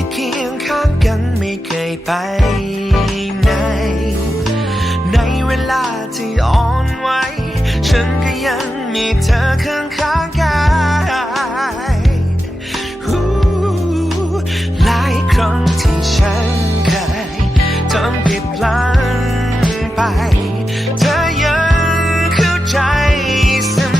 ที่เคียงข้างกันไม่เคยไปไหน ในเวลาที่อ่อนไหวฉันก็ยังมีเธอข้างข้างกายหลายครั้งที่ฉันเคยทำผิดพลาด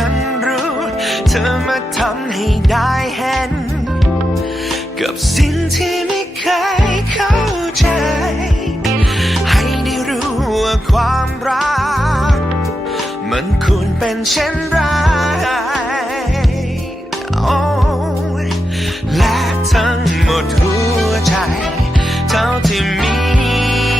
ฉันรู้ เธอมาทำให้ได้เห็น กับสิ่งที่ไม่เคยเข้าใจ ให้ได้รู้ว่าความรัก มันควรเป็นเช่นไร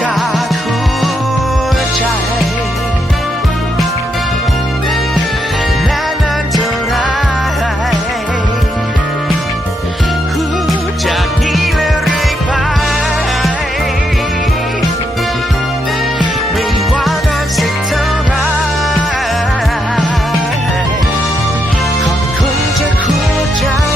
child.